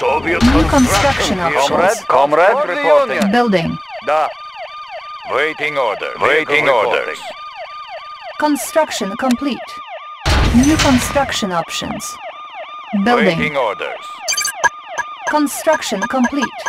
Soviet New construction construction vehicle. options. Comrade For reporting. Building. Да. Waiting order. Waiting orders. Construction complete. New construction options. Building. Waiting orders. Construction complete.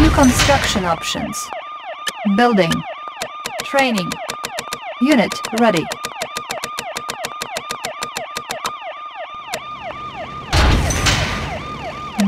New construction options. Building. Training. Unit ready.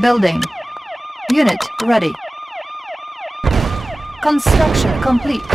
Building. Unit ready. Construction complete.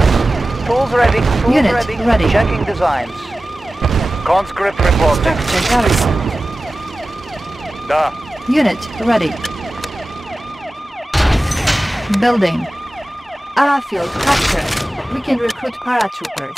Tools ready. Tools Unit ready. ready. Checking designs. Conscript reporting. Structure garrison. Да. Unit ready. Building. Airfield captured. We can recruit paratroopers.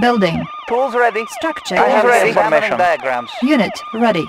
Building. Tools ready. Structure I have garrison. examining diagrams. Unit ready.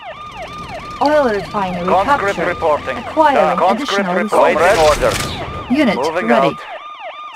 Oil refinery Conscript captured. reporting. Acquiring uh, Da. Conscript additional reporting. resources. orders. Unit Moving ready. out.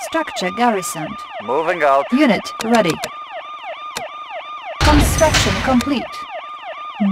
Structure garrisoned. Moving out. Unit ready. Construction complete.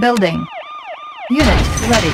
Building. Unit ready.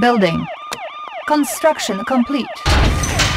Building. Construction complete.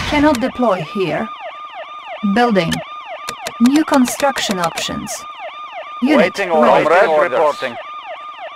Cannot deploy here. Building. New construction options. Unit Waiting ready. Comrade reporting.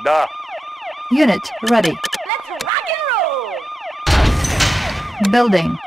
Да. Unit ready. Let's rock and roll! Building.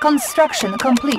Construction complete.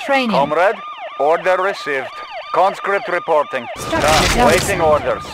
Training. Comrade. Order received. Conscript reporting. Structure Da. Waiting orders.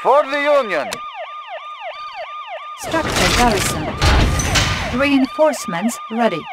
For the Union. Structure garrison. Reinforcements ready.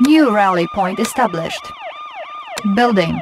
New rally point established. Building.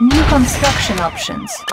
New construction options.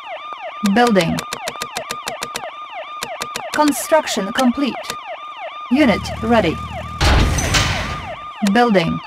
Building. Construction complete. Unit ready. Building.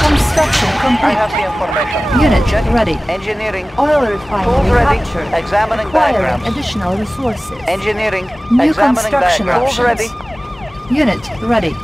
Construction I complete. have the information. Unit Checking. ready. Engineering. Oil Tools refinery ready. captured. Examining Acquiring diagrams. additional resources. Engineering. New Examining construction diagrams. Tools ready. options. Unit ready.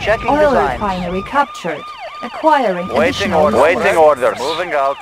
Checking Oil designs. refinery captured. Acquiring Waiting additional orders. resources. Waiting orders. Moving out.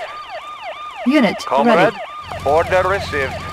Unit Comrade. ready. Order received.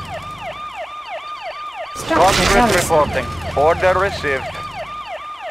Conscript reporting. Order received.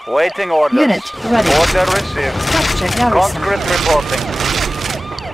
Waiting orders. Unit ready. Order received. Structure garrison. Conscript reporting.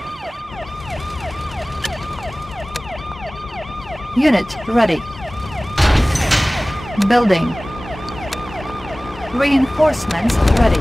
Unit ready. Building. Reinforcements ready.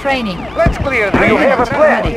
Training. Let's clear the- You have a plan. Ready.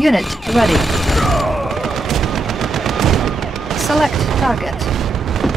Unit ready. Select target.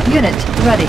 Unit ready.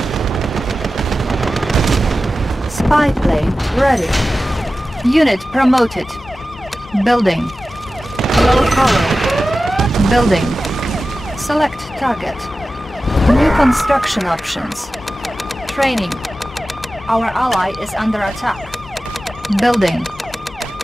Spy plane ready. Unit promoted. Building. Low power. Building. Select target. New construction options. Training. Our ally is under attack. Building.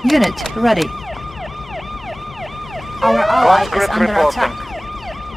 Unit ready. Our ally is under reporting. attack.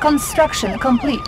Construction complete.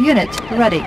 Unit ready.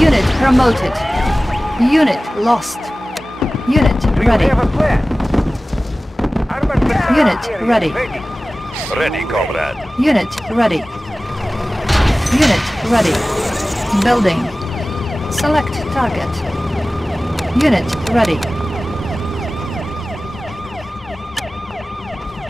Unit promoted. Unit lost. Unit ready. Unit ready. Ready, comrade. Unit ready. Unit ready. Building. Select target. Unit ready.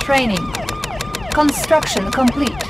Training. Construction complete.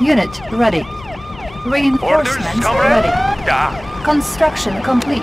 Unit ready. Orders, Reinforcements ready. Construction complete.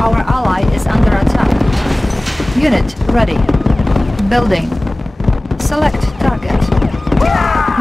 Our ally is under attack. Unit ready. Building. Select target.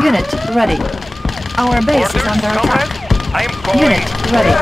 Unit ready. Our base is under attack. Unit ready.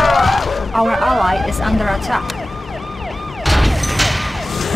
Our ally is under attack.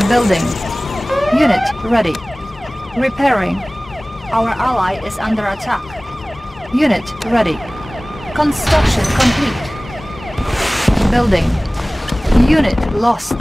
Building. Unit ready. Repairing. Our ally is under attack. Unit ready. Construction complete. Building. Unit lost.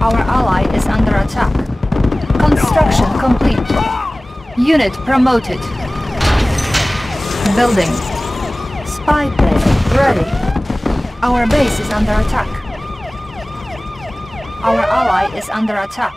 Our ally is under attack. Construction complete. Unit promoted. Building. Spy plane ready. Our base is under attack. Our ally is under attack.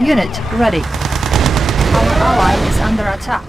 Unit ready. Our ally is under attack.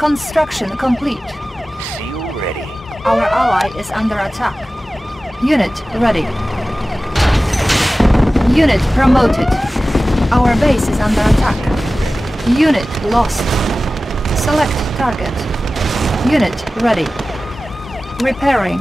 Construction complete. Seal ready. Our ally is under attack. Unit ready. Unit promoted. Our base is under attack. Unit lost. Select target. Unit ready. Repairing.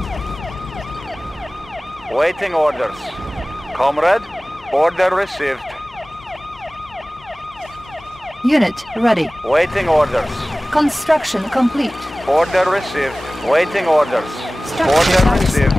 Waiting orders. Comrade, order received. Unit ready. Waiting orders. Construction complete. Order received. Waiting orders. Structure Order garrison.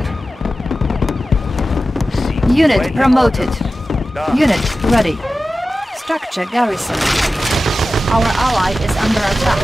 received. Unit Waiting promoted. Done. Unit ready. Structure garrison. Our ally is under attack.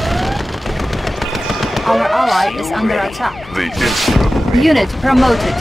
Our ally is under attack. The instrument, Unit promoted.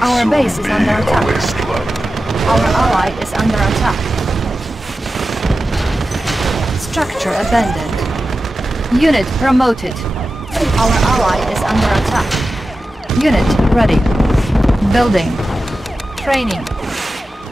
Our base is under attack. Our ally is under attack. Structure abandoned. Unit promoted. Our ally is under attack. Unit ready. Building. Training.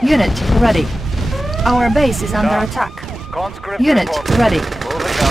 Unit ready. Our base is under attack. Unit ready.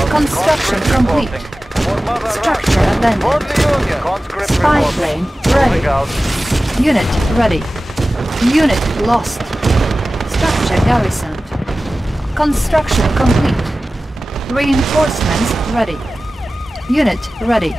Construction complete. reporting. For Mother Earth. Structure abandoned. the Union. Conscript Spy plane ready. Unit ready. Unit lost. Structure garrisoned. Construction complete. Reinforcements ready. Unit ready.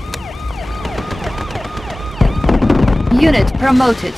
Unit promoted.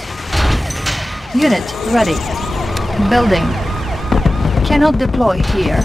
Unit ready. Building. Cannot deploy here.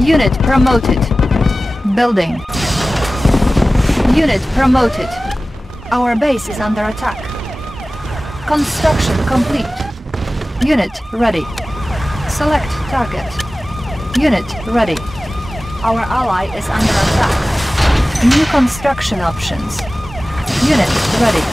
Unit promoted. Building. Unit promoted. Our base is under attack. Construction complete. Unit ready. Select target. Unit ready. Our ally is under attack. New construction options. Unit ready.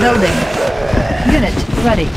Building. Unit ready.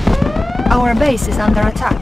Our base is under attack.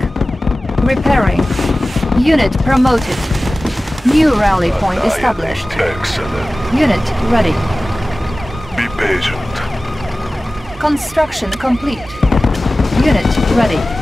Repairing. Unit promoted. New rally point established. Excellent. Unit ready. Be patient. Construction complete. Unit ready.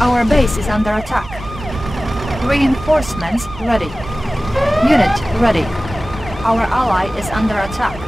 Our base is under attack. Reinforcements ready. Unit ready. Our ally is under attack.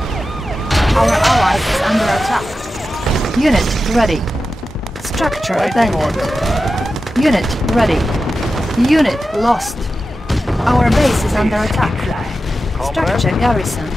Our ally is under attack. Unit ready. Structure abandoned. Unit ready. Unit lost. Our base is under attack. Structure garrison.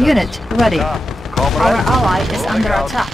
Unit ready. Our ally is under attack.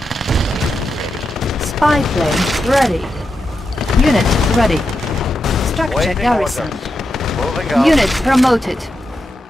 Spy plane ready. Unit ready. Structure Waiting garrison. Unit promoted.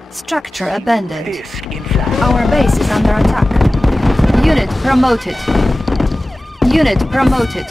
Structure abandoned. Disc in flight. Our base is under attack. Unit promoted. Unit promoted.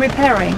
Repairing.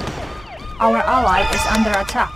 Our ally is under attack.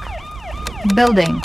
Building.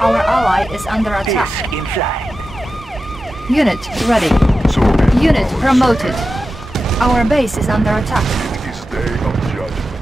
Our ally is under attack. Disc in flight. Unit ready. Unit promoted. Our base is under attack. his day of judgment.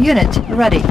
Unit ready.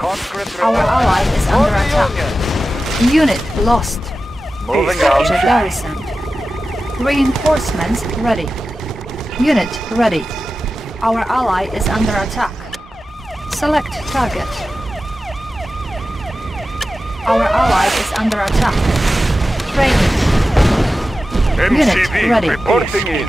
Our ally is under attack. Unit lost. Moving out. Garrison. Reinforcements ready. Unit ready. Our ally is under attack. Select target. Our ally is under attack. Training. Unit ready. reporting in.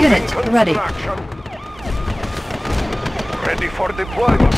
Unit ready. Ready for deployment.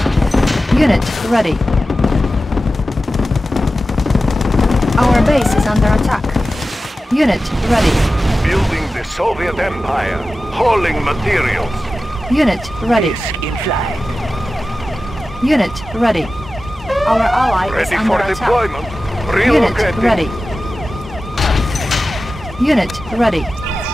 Unit ready. Our base is under attack. Unit ready. Building the Soviet Empire. Hauling materials. Unit ready. Disc in flight. Unit ready. Our ally is Ready under for attack. deployment. Unit ready. Unit ready.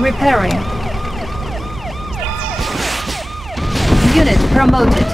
Repairing. Unit promoted.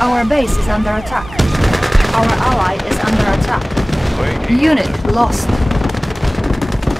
Our base is under attack. Our ally is under attack. Unit lost.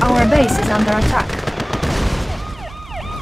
Our base is under attack.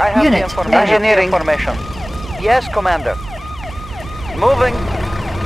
I have Unit the. Engineering information. Yes, Commander. Moving.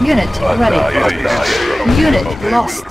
Unit ready. Unit lost.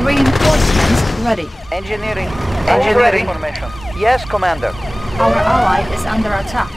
Will run in Reinforcements ready. Engineering. Engineering formation. Yes, Commander. Our ally is under attack.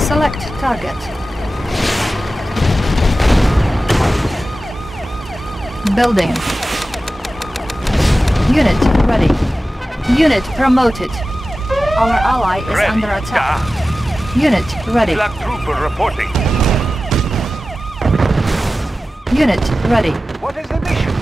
Select target. Building. Unit ready. Unit promoted. Our ally is Ready. under attack. Ah, Unit ready. Black Trooper reporting. Unit ready. What is the mission?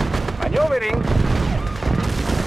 Maneuvering.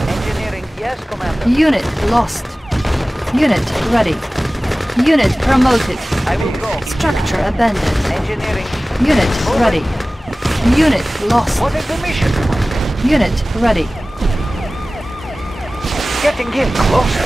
Engineering. Yes, Commander. Unit lost. Unit ready. Unit promoted. I will go. Structure abandoned. Engineering. Unit ready. Unit lost. What is the mission? Unit ready. Getting in closer.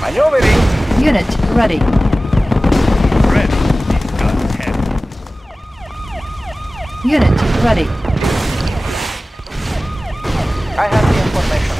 Maneuvering. Unit. Ready. Unit ready. I have the information.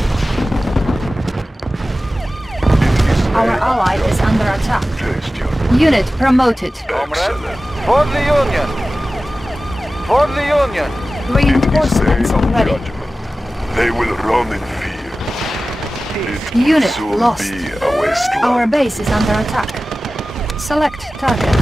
Our ally is under attack. Unit promoted. Excellent. For the Union. For the Union. Reinforcements of ready. judgment. They will run in fear. It Unit will lost. be a wasteland. Our base is under attack. Select target.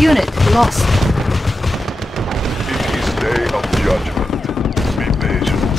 Unit lost. Day of judgment. Be patient.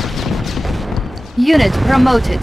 Unit promoted.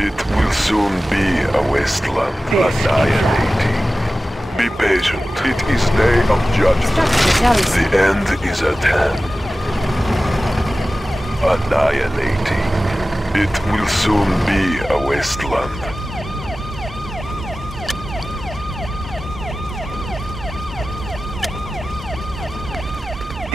It will soon be a wasteland. Annihilating. Be patient. It is day of judgment. The end is at hand. Annihilating. It will soon be a wasteland.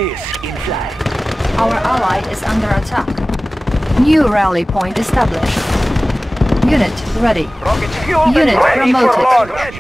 This in flight. Our ally is under attack. New rally point established. Unit ready. Rockets fueled Unit ready promoted. for launch.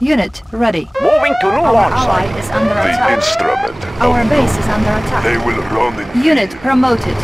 Unit ready. Moving to new Our launch ally site. is under The attack. instrument. Our of base is under attack. They will run in Unit fear. promoted.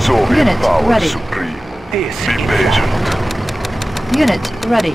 Soviet Unit power ready. supreme. This Be in patient. Unit ready.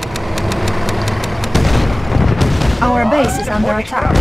Our base is under attack.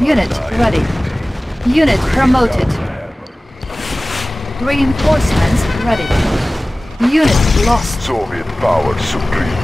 Unit ready. Unit promoted. Reinforcements ready. Unit lost. Soviet power supreme.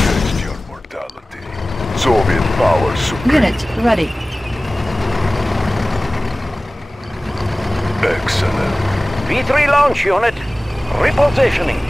Test your mortality. Soviet power supreme. Unit ready. Excellent. V3 launch unit. Repositioning.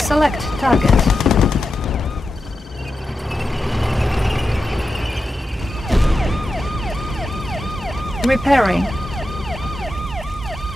Select target. Repairing.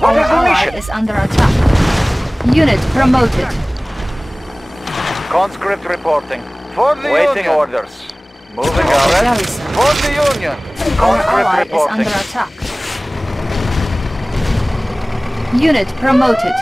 What Our is the ally mission? is under attack. Unit promoted. Conscript reporting. For the Waiting Union. orders. Moving Structure out. garrison. For the Union. Conscript Our Conscript ally is under attack. Unit promoted.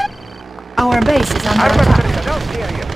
Our base is under attack. Armored South area.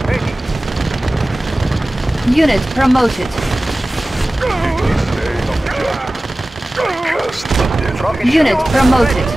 Unit promoted. Cast the Rocket Unit promoted.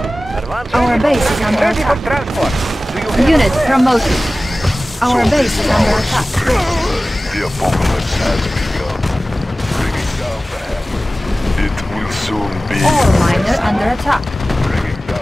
Our base is under attack. transport. Do you hear? Unit promoted. Our base is under attack. The apocalypse has begun. Bringing down the hammer. It will soon be Ore miner under attack.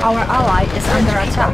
Our ally is under attack.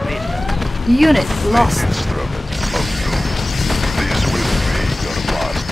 Unit lost. instrument of doom. This will be your last.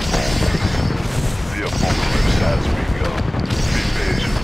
The apocalypse has begun. Be patient.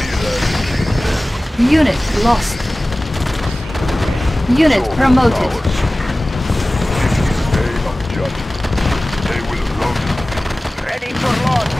Eradicate them. Unit lost. Unit promoted. power supreme. This is day of judgment. They will run Ready for launch.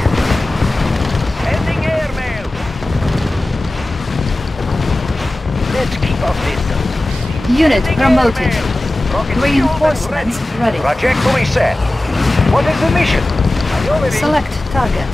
Sending airmail. Let's keep our distance. Unit promoted. Reinforcements ready. Trajectory set. What is the mission? Select target.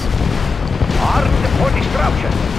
Armed for destruction.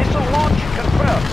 Missile launch confirmed.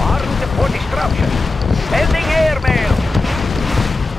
Armed for destruction. Sending airmail.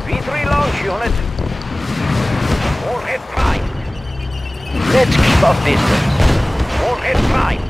V3 launch unit. Warhead primed. Let's keep our distance. Warhead primed.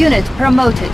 Unit promoted.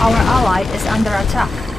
Our ally is under attack.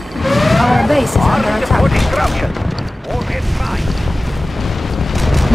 Our base is under attack.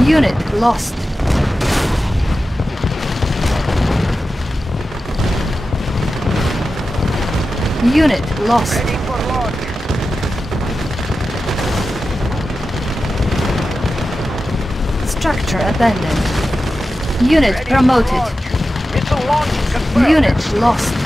Unit lost. Unit lost. Structure abandoned. Unit promoted. Unit lost.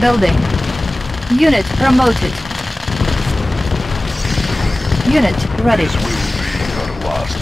Building. Unit promoted. Unit ready. This will be last.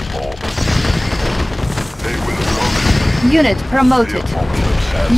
They will Unit promoted.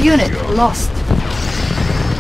Unit begun. lost.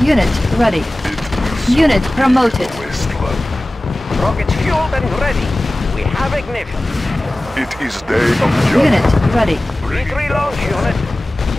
Unit ready. It will soon Unit promoted. a wasteland. Rockets fueled and ready. We have ignition. It is day of judgment. Unit ready. V3 launch unit.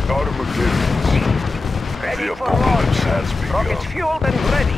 Armageddon. Ready The for launch. has begun. Rockets fueled and ready.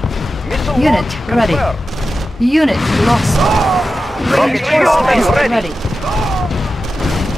Missile Unit launch ready. confirmed. Unit lost. Rockets fueled and Reinforcements ready. ready.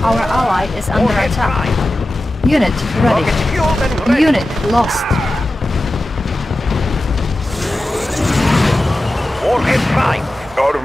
Our ally is under Warhead attack. prime. Unit ready. Rockets fueled and ready. Unit lost. Warhead prime.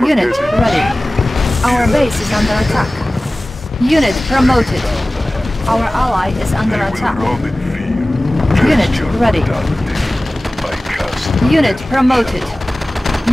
Unit ready. Our base is under attack. Unit promoted. Our ally is under attack. Run in fear. Unit ready. brutality. I cast Unit promoted.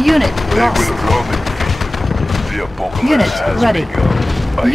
Unit lost. will run in fear. The apocalypse Unit ready.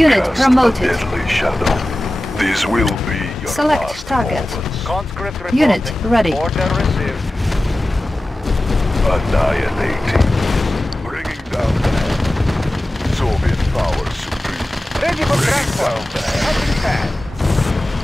Unit promoted. A deadly shadow. This will be your Select last target. moments. Unit ready. Order received. Annihilating. Bringing down the Soviet power supreme. Ready for Bringing transport. down the Heading fast.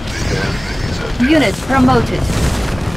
The end is at hand. Unit promoted.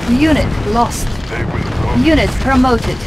Unit lost. They will. Unit promoted.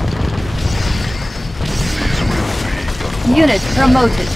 Will Unit promoted.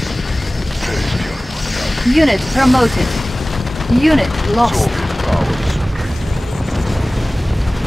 taste your brutality. Unit promoted. Unit lost. Soviet power supreme.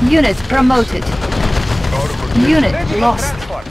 Unit promoted. Unit lost. transport.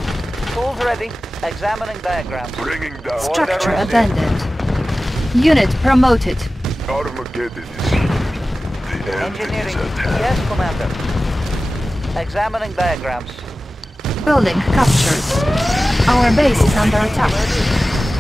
Tools ready. Examining diagrams. Bringing down Structure abandoned. Unit promoted. Armageddon is here. The end Engineering. is at hand. Yes, Commander. Examining diagrams. Building captured. Our base is under attack.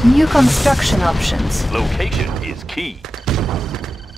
New construction options. Location is key.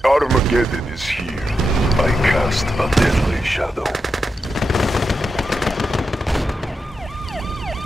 Armageddon is here. I cast a deadly shadow.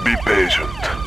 Be patient.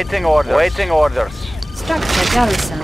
Waiting orders. Waiting orders. Structure garrison.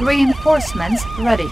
Reinforcements ready.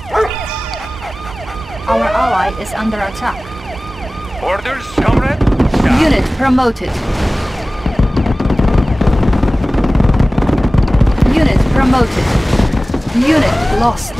Our ally is under attack. Orders, comrade? Unit promoted. Unit promoted. Unit lost.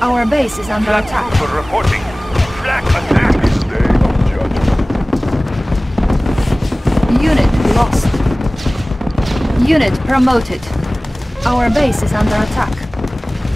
Our base is under Flak attack. trooper reporting. Flak attack. This day of judgment. Unit lost. Unit promoted. Our base is under attack.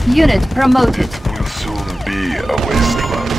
Unit promoted. Will soon be a wasteland.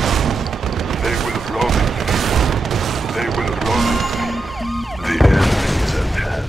They will run. They will run. The end is at hand.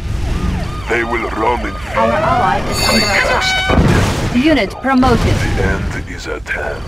They will run in fear. Our ally is I under attack. cast a deadly Unit promoted. The end is at hand.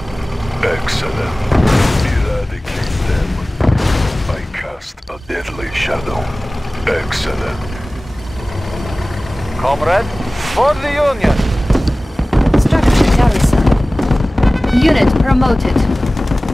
Excellent. Eradicate them. I cast a deadly shadow. Excellent. Comrade. For the Union. Structure garrison. Unit promoted.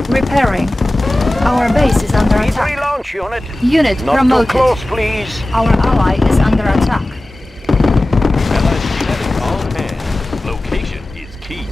Repairing. Our base is under V3 attack. launch unit. Unit Not promoted. too close, please. Our ally is under attack. LSG all hands. Location is key.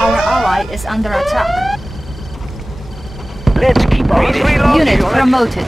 Our ally is under attack. Let's keep our V3 Unit unit. promoted.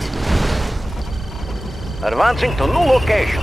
Advancing to new location.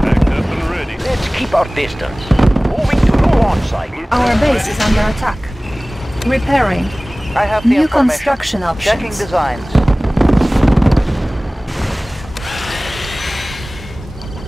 Packed up and ready. Let's keep our distance. Moving to new launch site. Our base is under attack. Repairing. I have the New information. construction Checking designs.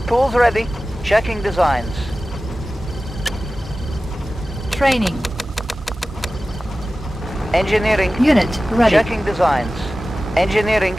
Tools ready. Checking designs. Training. Engineering. Unit ready. Checking designs. Engineering.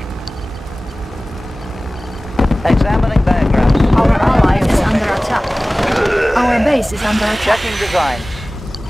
Examining diagrams. Our ally is under attack. Our base is under attack. Checking designs.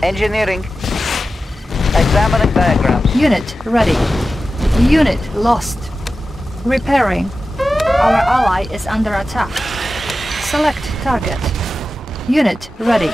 Engineering. Examining diagrams. Unit ready. Unit lost. Repairing. Our ally is under attack. Select target. Unit ready.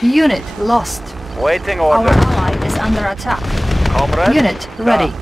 Unit lost. Waiting Our order. ally is under attack. Comrade. Unit ready.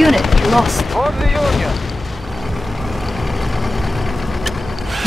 Unit lost. For the Union.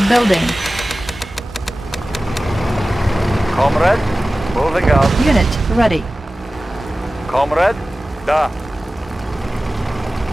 Building. Comrade. Moving out. Unit ready. Comrade. Da.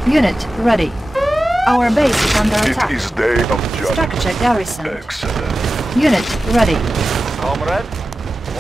Unit ready. Our base is under It attack. is day of judgment. Structure garrison. Excellent. Unit ready. Comrade.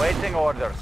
Waiting orders.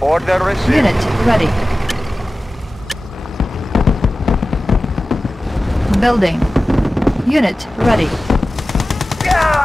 Order received. Unit ready. Building. Unit ready.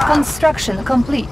Construction complete.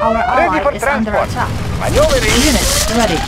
Our Ready for ally is under attack. Maneuvering. Unit ready.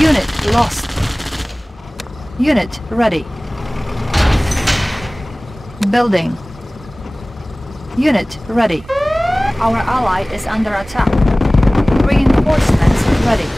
Unit lost. Unit ready. Building. Unit ready. Our ally is under attack. Reinforcements ready.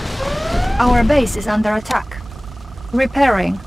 Our base is under attack. Repairing.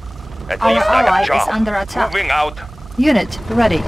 At Our ally is under attack. Moving out. Unit ready.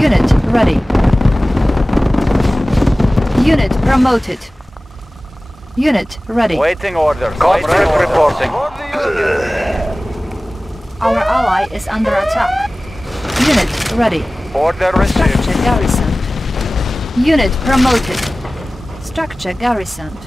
Unit ready. Unit promoted. Unit ready. Waiting orders. Comrade reporting. Our ally is under attack. Unit ready. Order received. Structure garrisoned. Unit promoted. Structure garrisoned.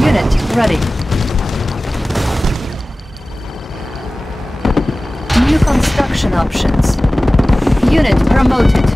Unit ready. New construction options. Unit promoted.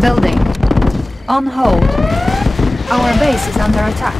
Building. On hold. Our base is under attack.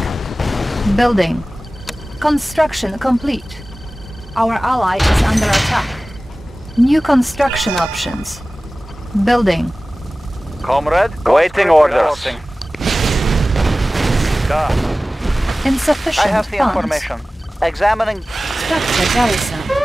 Building. Construction complete. Our ally is under attack. New construction options. Building. Comrade. Waiting orders. Da. Insufficient I have the funds. information. Examining. Structure garrison.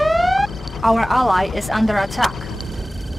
Our ally is under attack.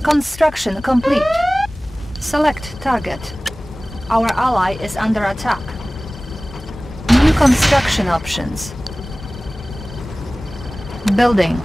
Construction complete. Select target. Our ally is under attack. New construction options. Building.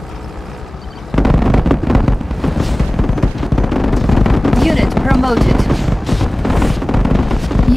Unit promoted.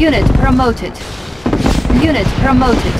Unit promoted. Unit promoted.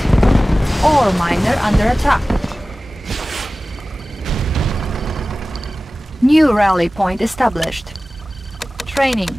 Ore miner under attack. New rally point established. Training.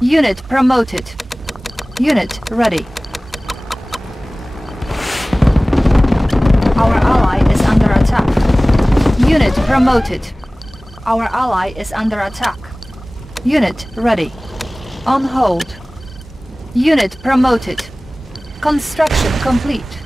Unit promoted. Unit ready. Our ally is under attack. Unit promoted. Our ally is under attack. Unit ready. On hold. Unit promoted. Construction complete.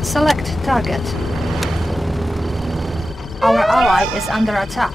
Select target. Our ally is under attack.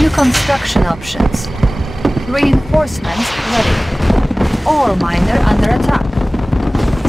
New construction options. Reinforcements ready. Ore miner under attack.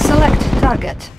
Select target.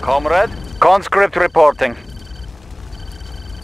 Comrade. Conscript reporting.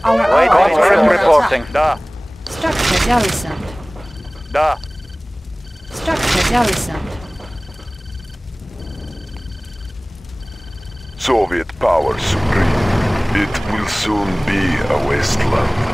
Our Wait, ally is conscript reporting. attack. Da. Structure garrisoned. Da. Structure garrisoned. Soviet power supreme. It will soon be a wasteland.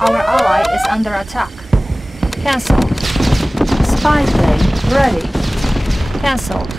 Our ally is under attack. Cancelled. Spy plane ready. Cancelled.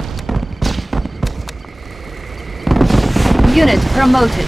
Unit promoted.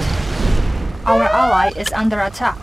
Our ally is under attack.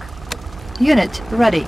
Unit ready.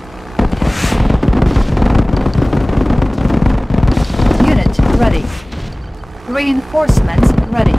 Unit ready. Reinforcements ready.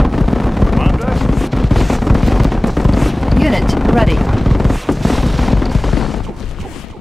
Unit ready.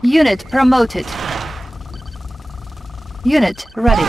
Unit promoted. Unit ready.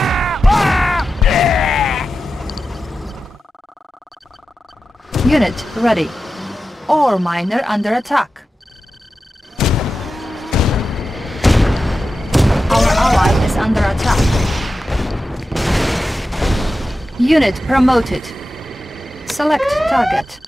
Unit ready. Ore miner under attack. Our ally is under attack. Unit promoted. Select target.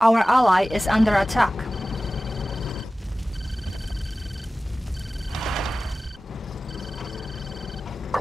Our ally is under attack.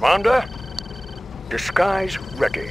Commander? Disguise ready.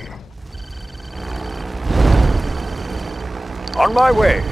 On my way.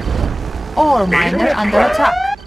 Ore miner under ready. attack.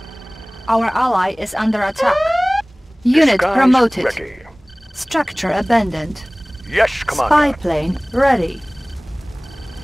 Our ally is under attack. Unit Disguise promoted. Ready. Structure abandoned. Yes, Commander. Spy plane ready.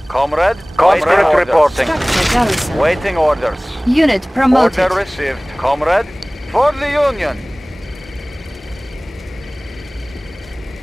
Comrade, Comrade comrade reporting. Structure garrison. Waiting orders. Unit promoted. Order received. Comrade, for the Union.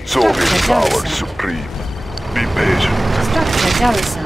Soviet Structure power supreme. Be patient. Structure garrison.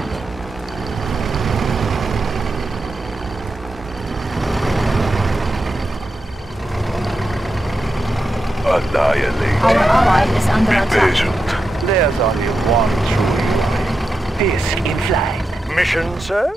Annihilate. Our ally is under Be attack. patient. There's only one true Union. Disc in flight. Mission, sir?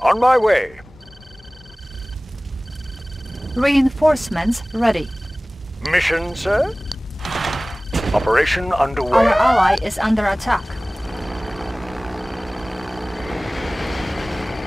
On my way. Reinforcements ready. Mission, sir? Operation underway. Our ally is under attack.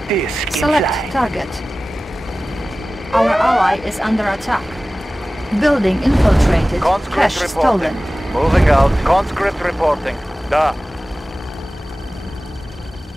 Disc Select flight. target. Our ally is under attack. Building infiltrated. Conscript Cash reporting. stolen. Moving out. Conscript reporting. Da.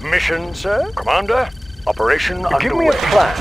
Mission, sir? Commander? Operation underway. Give me a plan.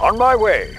On my way.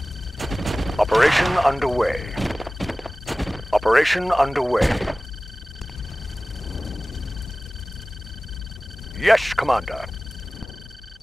Operation underway. Operation underway. Yes, Commander.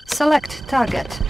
Select target.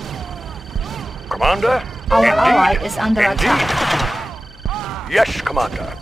Commander? Our Indeed. ally is under Indeed. attack. Yes, Commander.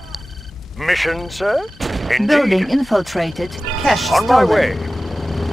Mission, sir? Indeed. Building infiltrated. Cash On my way.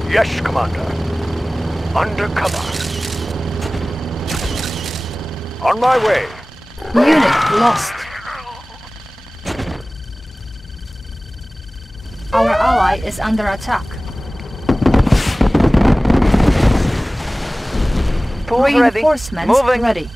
Yes, Commander. Undercover. On my way. Unit lost. Our ally is under attack. Tools ready. Reinforcements Moving. ready.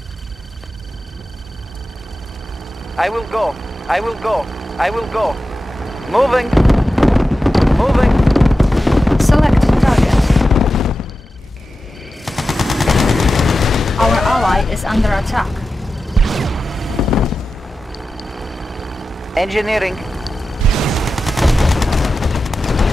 I will go. I will go. I will go. Moving. Moving. Select target. Our ally is under attack. Engineering.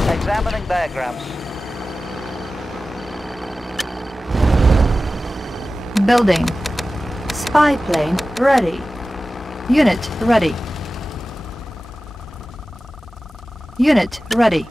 Examining diagrams. Building. Spy plane ready. Unit ready. Unit ready.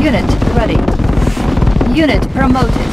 Unit ready. Unit promoted.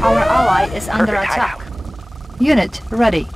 Our ally is under Perfect attack. Unit ready.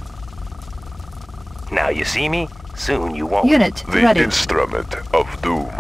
Now you see me? Soon you won't. Unit The ready. instrument of doom.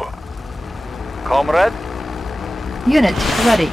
Comrade, Unit ready.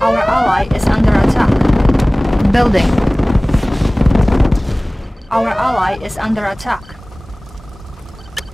Our ally is under attack. Building. Our ally is under attack.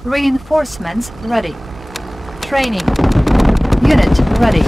Reinforcements ready. Training. Unit ready.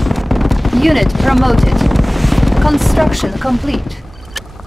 Unit promoted. Construction complete.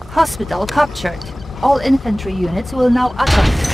Hospital captured. All infantry units will now attack.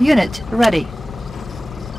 Unit ready.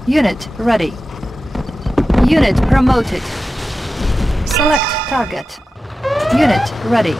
Unit ready. Unit promoted. Select target. Unit ready.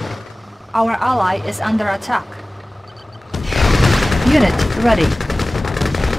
Our ally is under attack. Unit ready.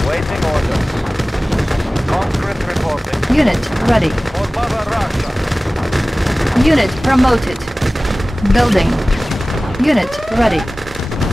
waiting orders. Conscript reporting. Unit ready. For Mother Russia. Unit promoted. Building. Unit ready.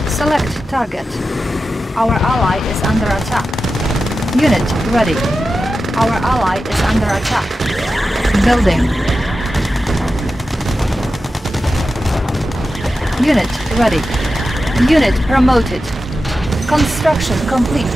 Select target. Our ally is under attack. Unit ready. Our ally is under attack. Building. Unit ready. Unit promoted. Construction complete.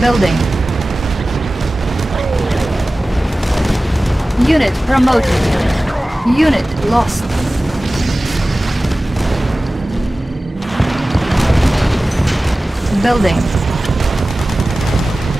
Building. Unit promoted. Unit lost. Building.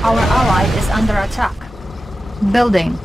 Our ally is under attack. Building.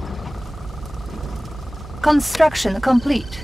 Construction complete.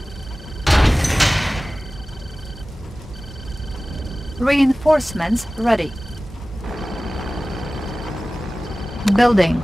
Reinforcements ready. Building.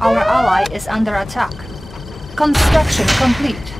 Our ally is under attack. Construction complete.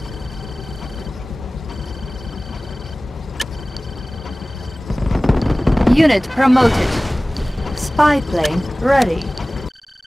Unit promoted. Spy plane ready.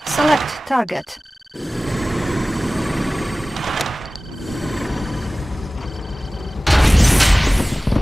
Select target.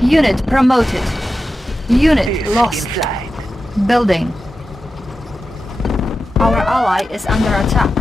Unit promoted. Unit lost. Building. Our ally is under attack.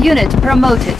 Unit promoted.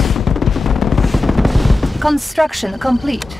Construction complete.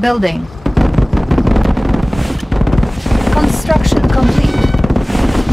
Building.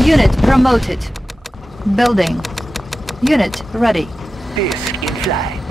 Unit promoted. Building. Unit ready. Disc in flight.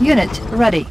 Unit ready.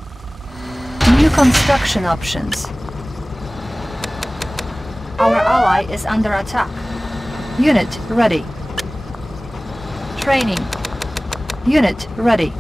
New construction options. Our ally is under attack. Unit ready. Training. Unit ready.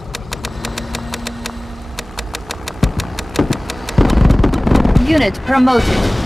Unit promoted.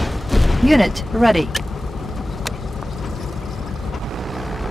Unit ready.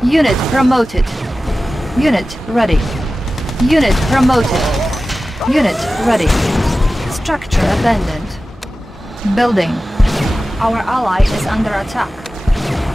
Unit promoted. Unit ready. Unit promoted. Unit ready. Structure abandoned. Building. Our ally is under attack.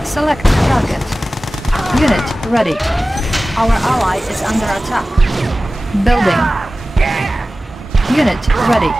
Select target. Unit ready. Our ally is under attack. Building. Unit ready.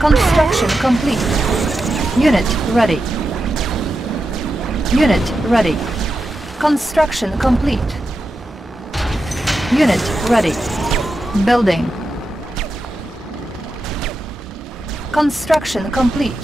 Construction complete. Unit ready. Unit ready. Construction complete. Unit ready. Building. Construction complete.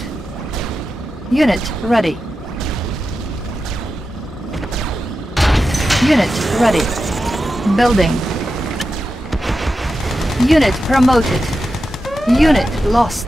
Unit ready. Unit ready. Building. Unit promoted. Unit lost.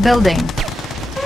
Building.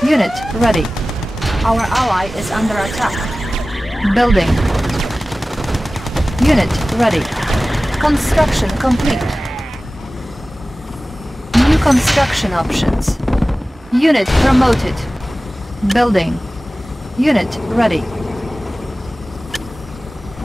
Unit ready. Our ally is under attack. Building. Unit ready. Construction complete. New construction options. Unit promoted. Building. Unit ready.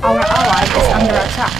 Our ally is under attack.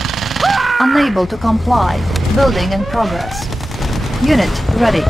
Unable to comply. Building in progress. Unit ready.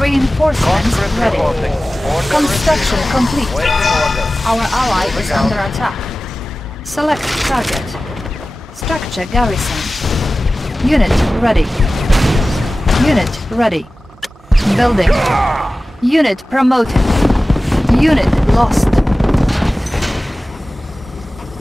Reinforcements ready. Construction complete. Our ally is under attack. Select target. Structure garrison. Unit ready. Unit ready. Building. Unit promoted. Unit lost.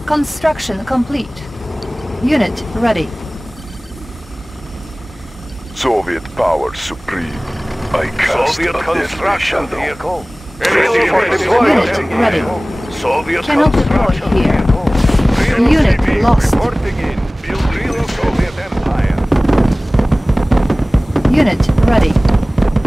Construction complete. Unit ready. Soviet power supreme. I cast Soviet construction vehicle. Ready for Unit ready. Soviet Cannot deploy here. vehicle. Unit lost. Reporting in. Build real Soviet Empire. Unit ready.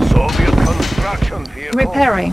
Soviet construction vehicle. Repairing.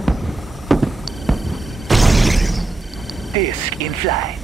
Disc in flight.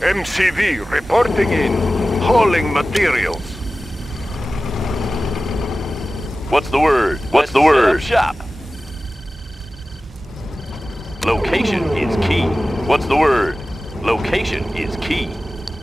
MCV reporting in. Hauling materials. What's the word? What's the word? Shop. Location is key. What's the word? Location is key.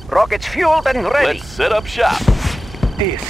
Rockets fueled and ready. Let's set up shop. Disc.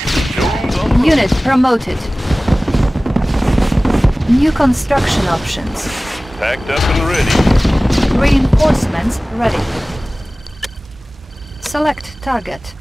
Unit promoted. New construction options. Packed up and ready. Reinforcements ready. Select target.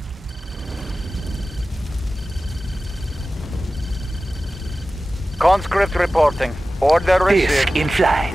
Conscript reporting. Order Disc received. in flight.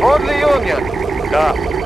For the Union. Da.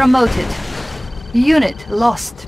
Promoted. Unit lost.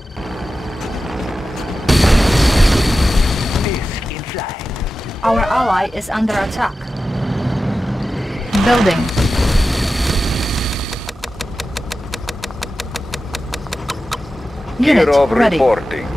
Disc in flight. Our ally is under attack. Building. Unit Gear of ready. reporting.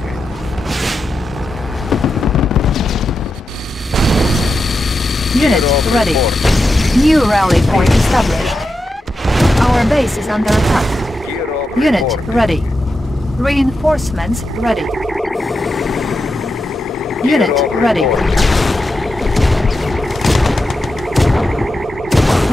Unit Gear ready. reporting. New rally point established. Our base is under attack. Unit ready. Reinforcements ready. Unit ready.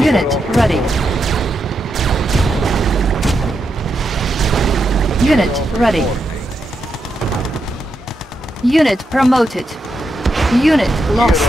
Unit ready. Unit ready. Unit promoted. Unit lost.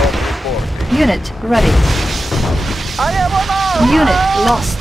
Unit ready. Unit lost.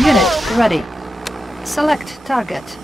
Unit ready. Select target.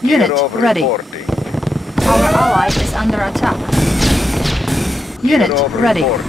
Unit ready. reporting. Our ally is under attack. Unit ready. reporting.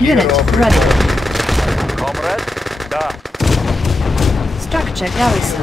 Unit ready. Comrade? Da. Structure garrison.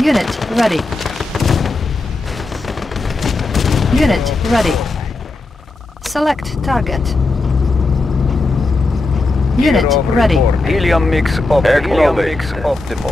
Unit ready. Unit ready. Select target. Unit ready. report. Helium mix op helium mix optimal.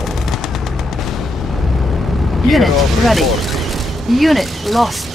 Unit Gear of ready. reporting. Unit lost.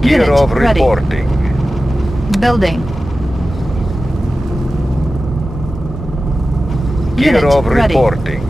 Gear Unit of ready. reporting. Building. Gear Unit of ready. reporting.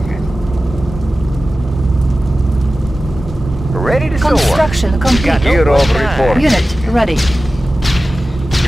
Ready to soar. Construction complete. Gear of reporting. Unit ready.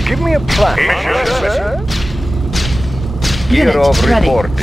Give me a plan. Gear Unit of ready. reporting.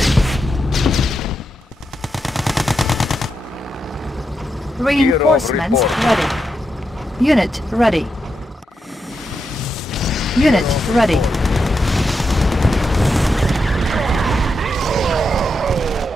Reinforcements ready. Unit ready. Unit ready.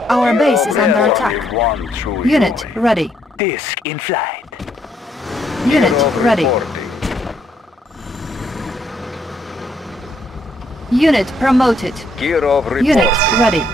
Our base is under attack. Unit ready. Disc in flight. Unit ready. reporting. Unit promoted. Gear of reporting. Unit ready.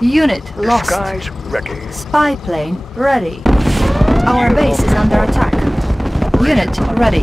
Unit lost. Skies ready. Spy plane ready. Our base is under attack. Unit ready.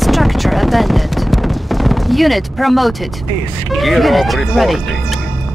Structure abandoned. Unit promoted. Disc Gear Unit of ready.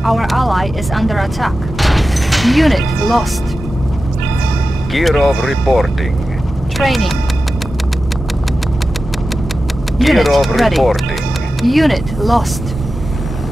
Our ally is under attack. Unit lost. Gear of reporting. Training. Unit of ready. reporting. Unit lost.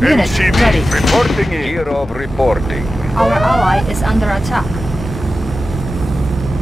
Unit ready. reporting in. Gear of reporting. Our ally is under attack.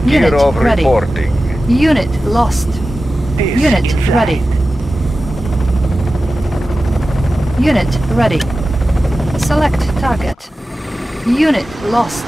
Gear Unit of ready. reporting. Unit lost. Disc Unit ready. Unit ready. Select target. Unit lost.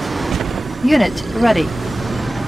Unit ready.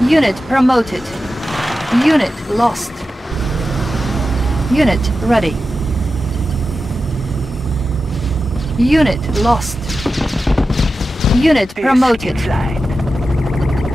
Unit promoted. Unit lost. Unit ready. Unit lost. Unit promoted. flight.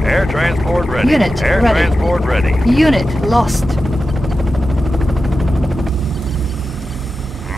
Air transport ready. Unit Air ready. transport ready. Unit lost.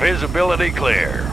Visibility clear.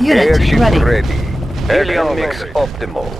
Unit Airship ready. ready. Helium mix optimal.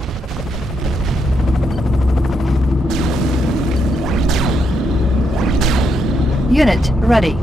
Unit ready.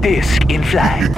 Disc in flight.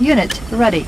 Unit ready.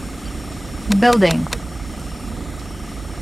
Building.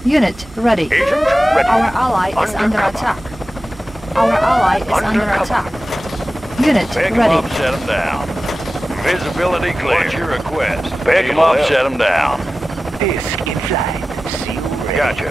Unit ready. Agent ready. Our ally is under Undercover. attack. Our ally is under Undercover. attack. Unit Pick 'em ready. up, set 'em down. Visibility clear. What's your request? Pick 'em Vehicle up, out. set 'em down. Disc in flight. Seal ready. Gotcha.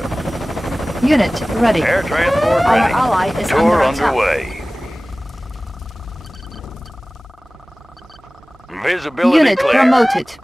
Unit ready. Air transport Our ready. ally is Tour under attack. underway. Visibility Unit clear. promoted.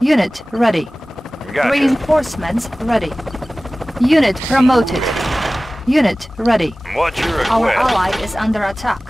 Unit ready. Gotcha. Reinforcements ready. Unit promoted. Unit ready. What's your request? Our ally is under attack.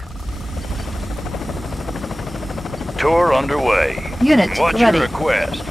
Tour underway. Unit What's ready. your request?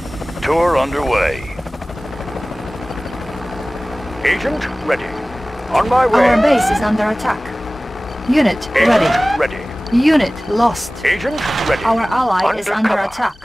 Tour underway. Agent ready. On my way. Our base is under attack. Unit Agent ready. ready. Unit lost. Agent ready. Our ally is under attack.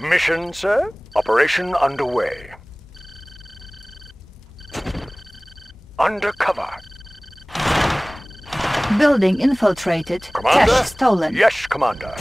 Mission, sir? Operation underway. Undercover. Building infiltrated. Commander? Cash stolen. Yes, Commander.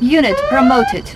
Unit promoted.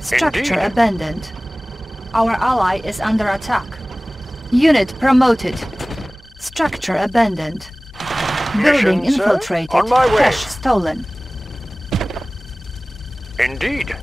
Structure Indeed. abandoned. Our ally is under attack. Unit promoted. Structure abandoned. Building Mission, sir? infiltrated. On my way. Cash stolen. Indeed.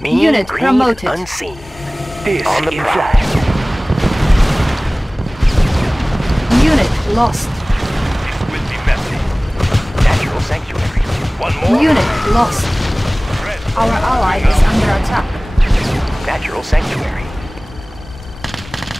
Mean Unit promoted. unseen. This On the flash. Unit lost. This will be messy. Natural sanctuary. One more. Unit lost. Our ally is under attack. Natural sanctuary.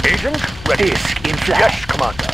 Agent ready. Disc in flash. Yes, Commander.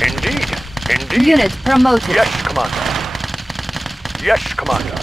Indeed. Indeed. Unit promoted. Yes, Commander. Yes, Commander.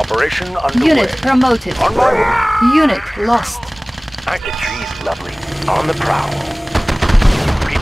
Operation underway. Unit promoted. On my way. Unit lost. Aren't the trees lovely? On the prowl.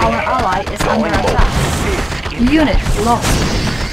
Our ally is Going under attack. Unit lost.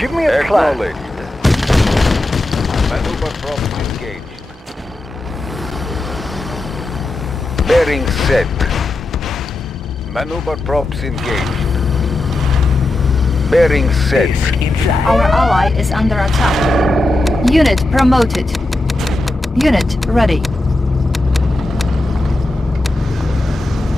Give me a plan. Maneuver props engaged. Bearing set. Maneuver props engaged. Bearing set. Disc in flash. Our ally is under attack. Unit promoted. Unit ready.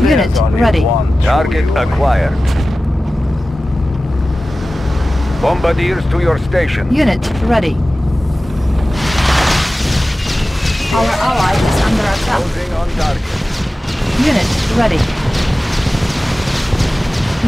Unit ready. Target acquired. Bombardiers to your station. Unit ready. Our ally is under attack. Closing on target. Unit ready.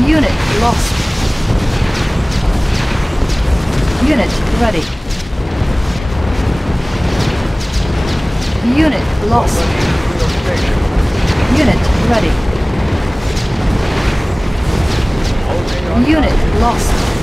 Unit lost. Unit ready. Unit lost. To your station. Unit ready. Closing on Unit lost.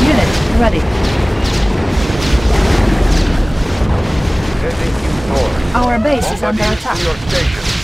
Unit ready. Our base is under attack.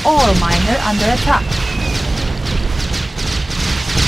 Ore miner under attack.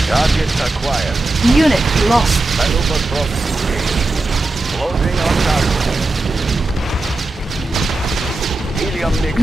Target acquired. Unit lost.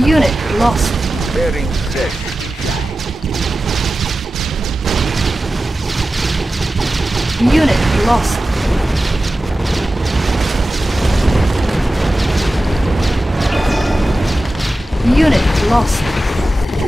Unit lost. Bearing set. Unit lost. Unit lost.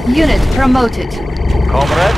Unit promoted. Comrade.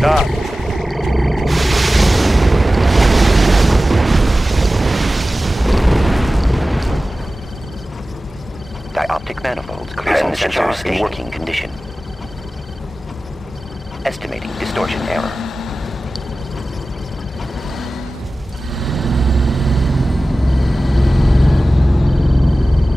Da. Dioptic manifolds clearing sensors in working condition. Estimating distortion error.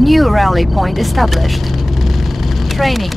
New rally point established. Training.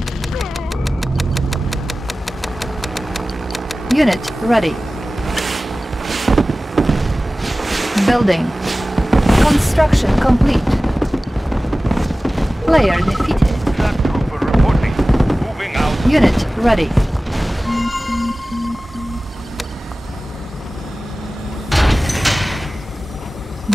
Unit ready. Building. Construction complete. Player defeated. Unit ready.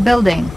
Building.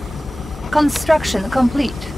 Construction complete.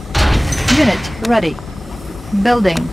Unit ready. Building.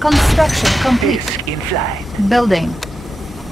Construction complete. In flight. Building.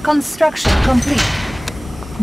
Construction complete.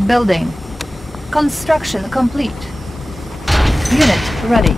Building. Construction complete. Unit ready.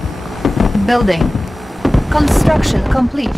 Building. Construction complete.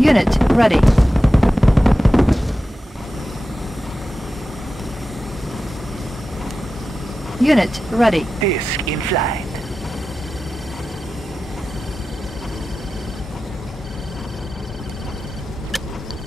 Unit ready. Unit ready. Disc in flight.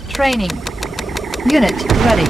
Training. Unit ready.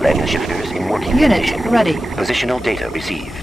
Lens shifters in working Unit condition. ready. Positional data received.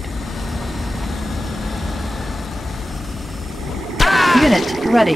Unit ready.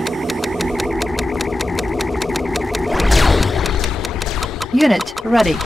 Unit ready.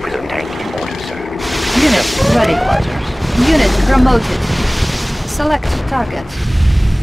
Prism tank in order, sir. Unit ready. Stabilizers. Unit promoted. Select target.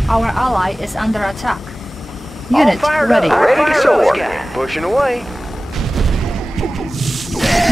Our ally is under attack. Unit ready. Ready to soar. Pushing away.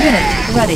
Unit ready.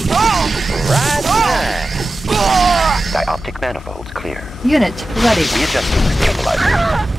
Dioptic manifolds clear. Unit ready. Readjusting stabilizers.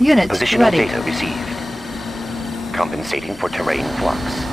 Unit Positional ready. data received. Compensating for terrain flux.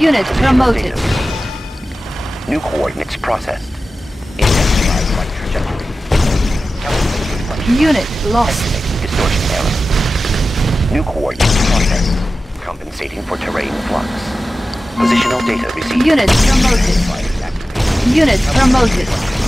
Unit promoted. New coordinates processed. Intensified flight trajectory. Unit lost. Distortion error. New coordinates processed. Compensating for terrain flux. Positional data received. Unit promoted. Unit promoted.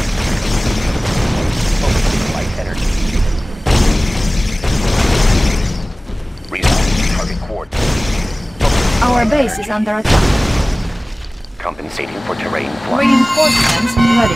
Our base is under attack. Compensating for terrain flux. Reinforcements ready.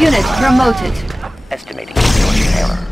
Unit promoted. Estimating distortion error.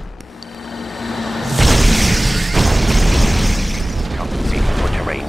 Compensating for terrain.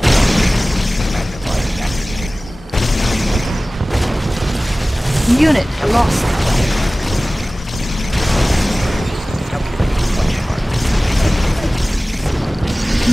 Unit lost.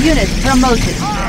Unit promoted.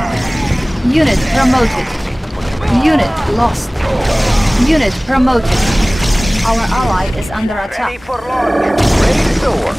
Unit promoted. Unit lost. Unit promoted. Our ally is under attack. Ready for launch. Ready to soar.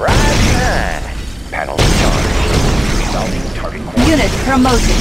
Right now. Panels charged. Unit promoted.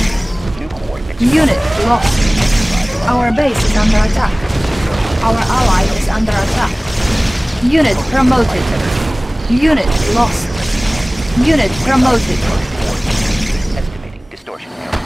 Unit lost. Our base is under attack. Our ally is under attack. Unit promoted. Unit lost. Unit promoted. Estimating distortion error.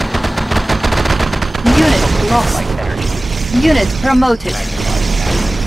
Unit lost. Light energy. Unit promoted.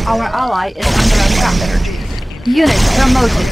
Our ally is under attack. Unit promoted.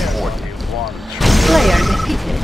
Player defeated.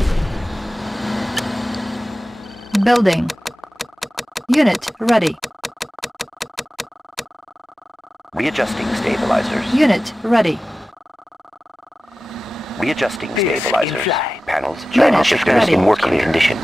Building. Unit ready. Readjusting stabilizers. Unit ready. Readjusting This stabilizers. Panels. Unit Channel shifters ready. in working condition.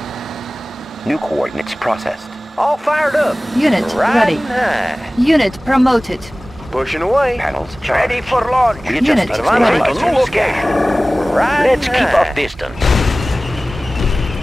New coordinates processed. All fired up. Unit Right ready. now. Unit promoted. Pushing away. Panels charged. Ready for launch. Readjusting Unit Advancing to new location. Right Let's keep now. our distance.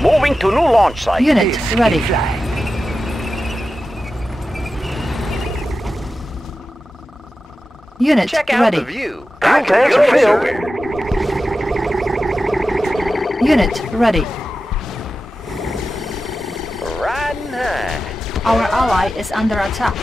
Moving to new launch site. Unit ready. Unit Check out ready. the view. Fuel tanks are filled. Unit ready. Our ally is under attack.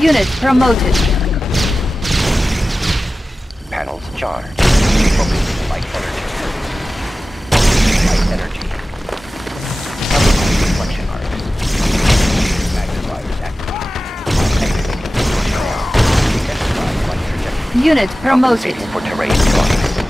Unit promoted. Panels charged. Focusing light energy. Light energy. Deflection arcs. Magnifiers activated. Activating distortion error. Intensified light trajectory. Unit promoted. For terrain.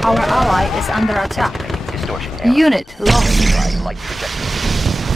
Our ally is under attack. Distortion. Unit lost.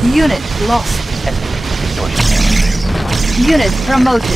Intensified light trajectory. Unit lost. Estimating distortion error. Unit promoted.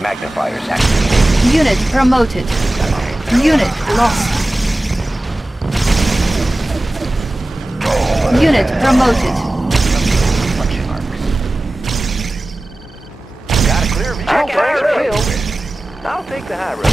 Magnifiers activated. Unit promoted. Unit lost. Unit promoted. Got a clear view. Fuel Check tanks out are the filled. view. I'll take the high road.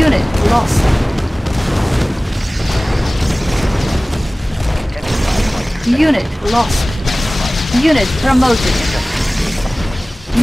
Unit lost. Intensified light trajectory. Unit lost. Unit promoted.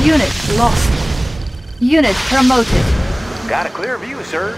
Unit lost. Unit promoted. Got a clear view, sir.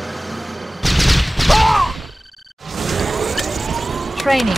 Training.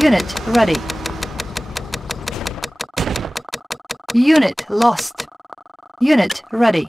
Unit ready. Unit lost. Unit ready.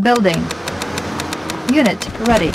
Building. Unit ready.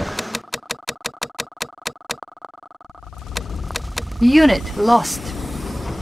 Unit lost.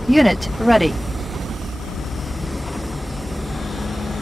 Unit ready.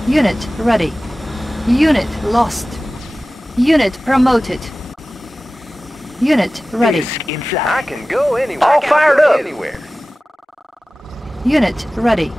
Unit ready. Unit lost. Unit promoted. Unit ready. I can go anywhere. All fired up. Anywhere. Unit ready.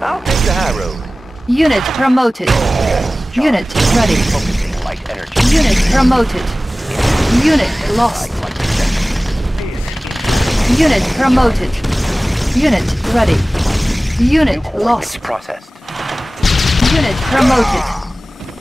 I'll take the high road. Unit promoted. Unit ready. Focusing light energy. Unit promoted. Unit lost. Unit promoted. Unit ready. Unit lost. processed. Unit promoted.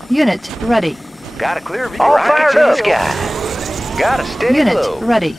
Unit ready. Got a clear view. All Rockets fired up. sky. Got a steady Unit glow. ready.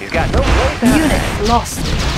He's got no place. Unit lost.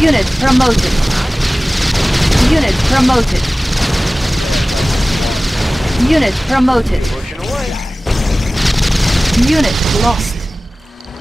Unit promoted. Unit promoted. Unit promoted. Unit lost.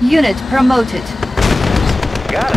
Unit promoted.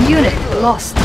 Unit lost.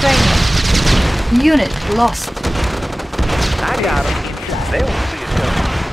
Training. Unit lost. I got them. They won't see it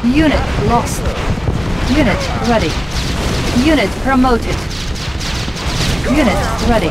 coming. Unit lost. Unit ready. Unit promoted. Unit ready.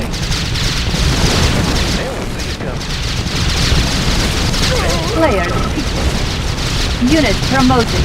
Player defeated. Unit promoted.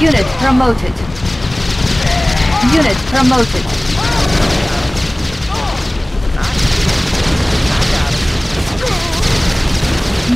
Unit promoted. Unit promoted.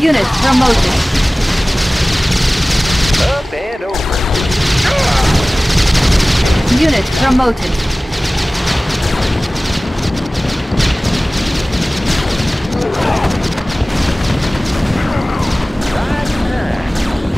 Unit promoted. Up and over. Unit promoted.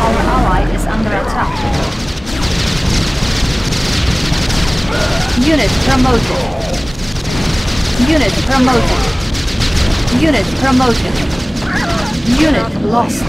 Our ally is under attack. Unit promoted. Unit promoted. Unit promoted. Unit lost.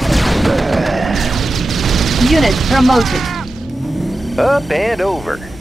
Unit promoted. Up and over.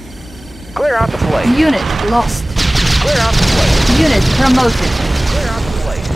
Clear out the place. Unit lost. Clear out the place. Unit promoted. Clear out the place.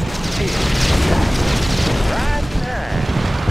Right.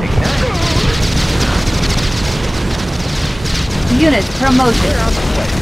Ignite. Unit promoted. Clear out the place.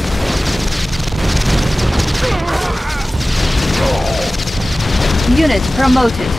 Unit promoted.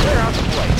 Clear out the place.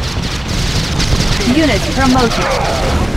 Unit promoted.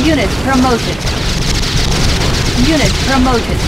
Unit promoted. Unit promoted.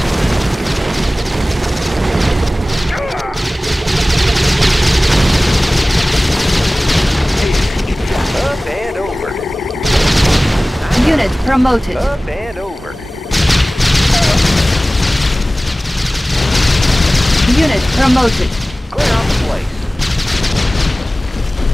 Up and over. Unit promoted. Up and over. Unit promoted. Clear out the place.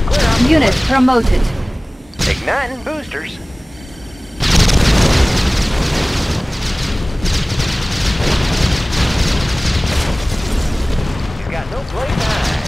Clear out the Unit promoted. place. Igniting boosters. No place to hide.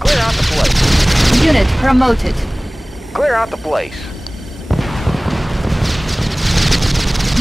Clear out the place. Unit promoted. Clear out the place.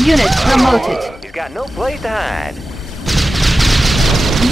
Unit promoted. He's got no place to hide.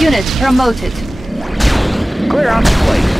Unit promoted. Clear out the place.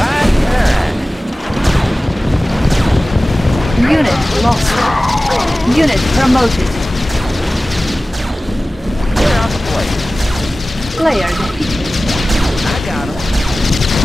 Right time. Unit lost. Unit promoted. Player defeated. I got him.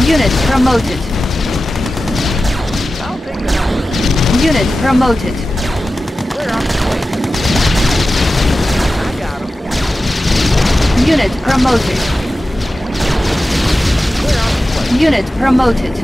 Unit promoted. I'll the high. Unit promoted. I got him. Unit promoted. Unit promoted.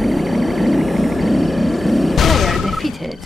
Player defeated.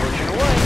Pushing away.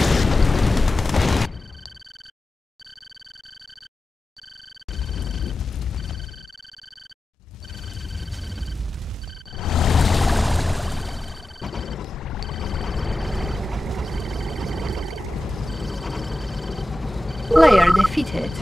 Player defeated.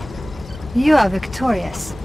You are victorious.